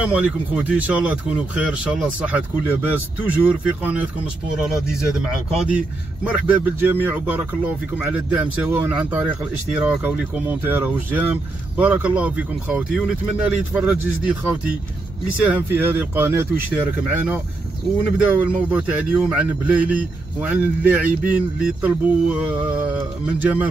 السلام عليكم خوتي. إن شاء الله تكونوا بخير. إن شاء الله الصحة تكون لاباس. toujours في قناتكم Sport La DZ مع كادي مرحبا بالجميع وبارك الله فيكم على الدعم سواء عن طريق الاشتراك أو les commentaires أو ال j'aime. بارك الله فيكم خوتي. ونتمنى اللي يتفرج جديد خوتي. يساهم في هذه القناة ويشترك معنا. ونبداو الموضوع تاع اليوم عن بليلي وعن اللاعبين اللي طلبوا آه، من جمال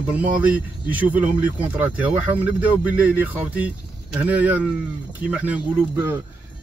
بالماضي يشوف لهم les contrats تاعهم نبداو بليلي خوتي. هنايا كيما حنا نقولوا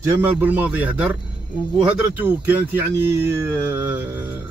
جمال بالماضي هدر وهدرته كانت يعني آه،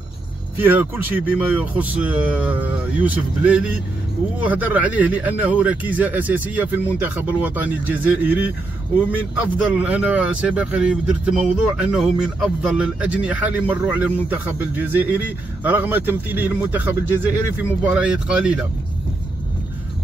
فيها كل شيء بما يخص آه، يوسف بليلي. وهدر عليه لأنه ركيزة أساسية في المنتخب الوطني الجزائري. ومن أفضل أنا سبق لي درت موضوع أنه من أفضل الأجنحة اللي مروا على المنتخب الجزائري رغم تمثيله المنتخب الجزائري في مباريات قليلة.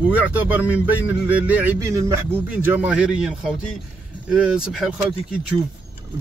ويعتبر من بين اللاعبين المحبوبين جماهيريا خوتي. أه، سبحان خوتي كي تشوف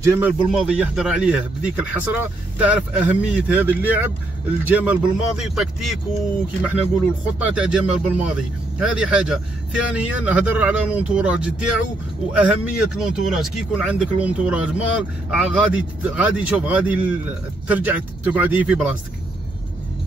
جمال بالماضي يهضر عليه بذيك الحسرة تعرف أهمية هذا اللاعب. الجمال بالماضي وتكتيك وكيما إحنا نقولوا الخطة تاع جمال بالماضي. هذه حاجة. ثانيا هضر على l'entourage تاعو وأهمية l'entourage كي يكون عندك l'entourage mal غادي غادي شوف غادي ترجع تقعد في بلاصتك.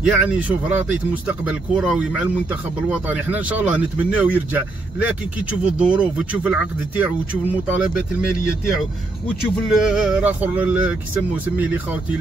يعني شوف راطيت مستقبل كروي مع المنتخب الوطني. إحنا إن شاء الله نتمناه يرجع لكن كي تشوف الظروف وتشوف العقد تاعو وتشوف المطالبات المالية تاعو وتشوف الآخر كيسموه سميه لي خاوتي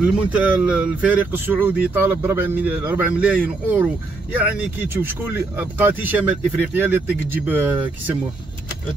المنت... الفريق السعودي طالب ب 4 ملايين أورو. يعني كي تشوف شكون بقاتي شمال إفريقيا اللي تجيب كيسموه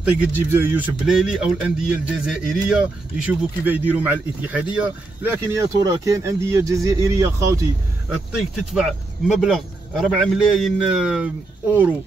طيق تجيب يوسف بليلي أو الأندية الجزائرية يشوفوا كيف يديروا مع الاتحادية. لكن يا ترى كاين أندية جزائرية خاوتي تطيق تدفع مبلغ 4 ملايين آه، أورو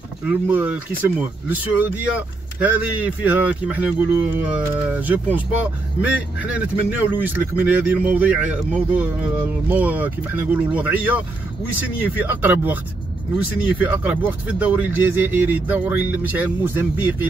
كيسموه للسعودية؟ هذه فيها كيما حنا نقولوا je pense pas mais حنا نتمناو له يسلك من هذه المواضيع موضوع المو... كيما حنا نقولوا الوضعية ويسني في أقرب وقت. ويسني في أقرب وقت في الدوري الجزائري الدوري مش الموزمبيقي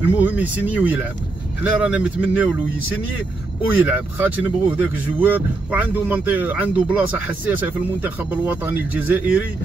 المهم يسني ويلعب حنا رانا متمناو له يسني ويلعب. خاطر نبغوه ذاك ال joueur وعنده منطقه عنده بلاصة حساسة في المنتخب الوطني الجزائري.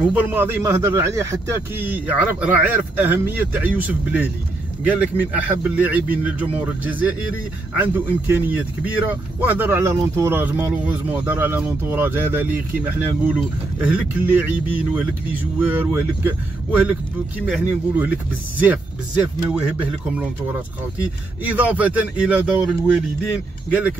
وبالماضي ما هدر عليه حتى كي يعرف راه عارف أهمية تاع يوسف بليلي قال لك من أحب اللاعبين للجمهور الجزائري عنده إمكانيات كبيرة وهضر على l'entourage malheureusement هضر على l'entourage هذا اللي كيما إحنا نقولوا اهلك اللاعبين واهلك les joueurs واهلك واهلك كيما إحنا نقولوا اهلك بزاف بزاف مواهب أهلكم لونتوراج خاوتي إضافة إلى دور الوالدين قال لك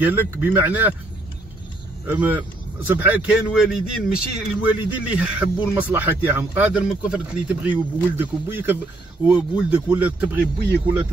قال لك بمعناه سبحان كان والدين ماشي الوالدين اللي يحبوا المصلحة تاعهم. قادر من كثرة اللي تبغي بولدك وبويك وبولدك ولا تبغي بويك ولا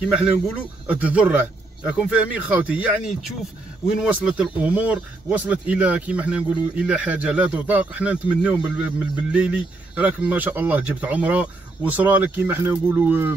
كيما إحنا نقولوا تضره. راكم فاهمين خاوتي يعني تشوف وين وصلت الأمور وصلت إلى كيما إحنا نقولوا إلى حاجة لا تطاق. إحنا نتمناو من بالليلي راك ما شاء الله جبت عمرة وصرالك كيما إحنا نقولوا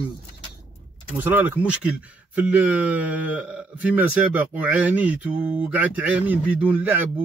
وصرالك مشكل. في فيما سبق وعانيت وقعدت عامين بدون لعب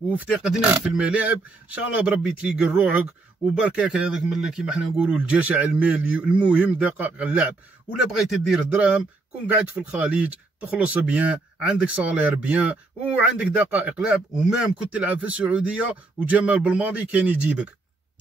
وافتقدناك في الملاعب إن شاء الله بربي تلقى روحك وبركاك هذاك من كيما حنا نقولوا الجشع المالي المهم دقائق اللعب. ولا بغيت دير دراهم كون قاعد في الخليج تخلص bien عندك salaire bien وعندك دقائق لعب و même كنت تلعب في السعودية وجمال بالماضي كان يجيبك.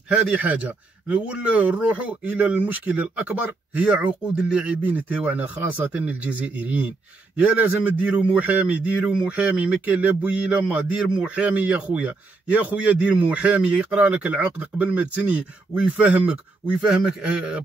هذه حاجة. نروحوا إلى المشكل الأكبر هي عقود اللاعبين تاعنا خاصة الجزائريين. يا لازم ديروا محامي ديروا محامي ما كان لا بوي لا ما دير محامي يا خويا. يا خويا دير محامي يقرأ لك العقد قبل ما تسني ويفهمك ويفهمك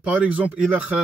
par exemple إلى خ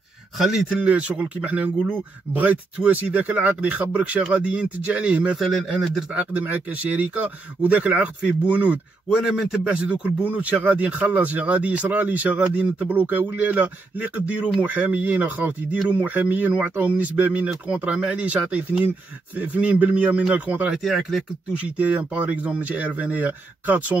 خليت الشغل كيما حنا نقولوا بغيت تواسي ذاك العقد يخبرك شا غادي ينتج عليه. مثلا أنا درت عقد معك كشركه وذاك العقد فيه بنود. وأنا ما نتبعش ذوك البنود شا غادي نخلص شا غادي يصرى لي شا غادي نتبلوكا ولا لا اللي قد ديروا محاميين أخوتي ديروا محاميين واعطوهم نسبة من ال contrat. معليش أعطي 2 2% من ال contrat. تاعك لا كنت توشي تايا par exemple مش عارف انايا 400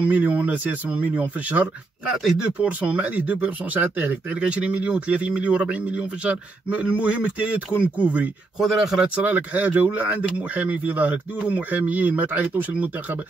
مليون ولا 600 مليون في الشهر. أعطيه 2% معليش 2% ساعتها لك تعطيك 20 مليون 30 مليون 40 مليون في الشهر المهم انت تكون مكوفري. خذ الآخر تصرى لك حاجة ولا عندك محامي في ظهرك. ديروا محاميين ما تعيطوش المنتخب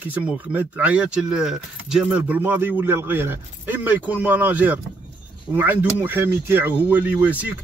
كيسموه ما تعيطش جمال بالماضي ولا لغيره إما يكون manager وعنده محامي تاعو هو اللي يواسيك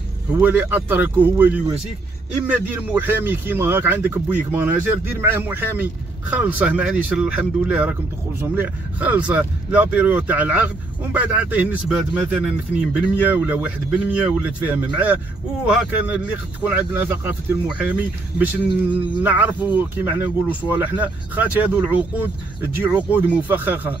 هو اللي أطرك وهو اللي يواسيك. إما دير محامي كيما هاك عندك بويك manager دير معاه محامي. خلصه معليش الحمد لله راكم تخلصوا مليح. خلصه la période تاع العقد ومن بعد عطيه نسبة مثلا 2% ولا 1% ولا تفاهم معاه. وهكا اللي تكون عندنا ثقافة المحامي باش نعرفوا كيما حنا نقولوا صوالحنا. خاطر هذو العقود تجي عقود مفخخة.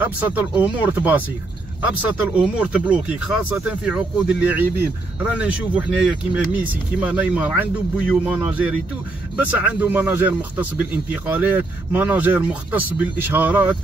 أبسط الأمور تباسيك أبسط الأمور تبلوكي خاصة في عقود اللاعبين. رانا نشوفوا حنايا كيما ميسي كيما نيمار عنده بيو manager تو بس عنده manager مختص بالانتقالات manager مختص بالإشهارات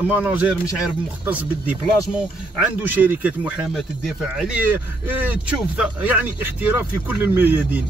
manager مش عارف مختص بال déplacement عنده شركة محاماة تدافع عليه. إيه تشوف يعني احتراف في كل الميادين.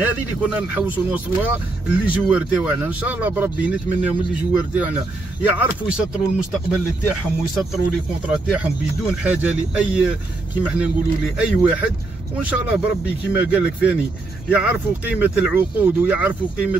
هذه اللي كنا نحوسوا نوصلوها les joueurs تاعنا. إن شاء الله بربي نتمناهم les joueurs تاعنا. يعرفوا يسطروا المستقبل تاعهم ويسطروا les contrats تاعهم بدون حاجة لاي كيما إحنا نقولوا لأي واحد. وإن شاء الله بربي كما قال لك ثاني يعرفوا قيمة العقود ويعرفوا قيمة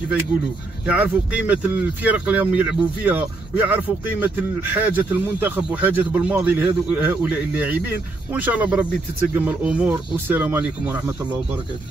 كيف يقولوا يعرفوا قيمة الفرق اللي هم يلعبوا فيها ويعرفوا قيمة حاجة المنتخب وحاجة بالماضي لهؤلاء اللاعبين. وإن شاء الله بربي تتسقم الأمور. والسلام عليكم ورحمة الله وبركاته.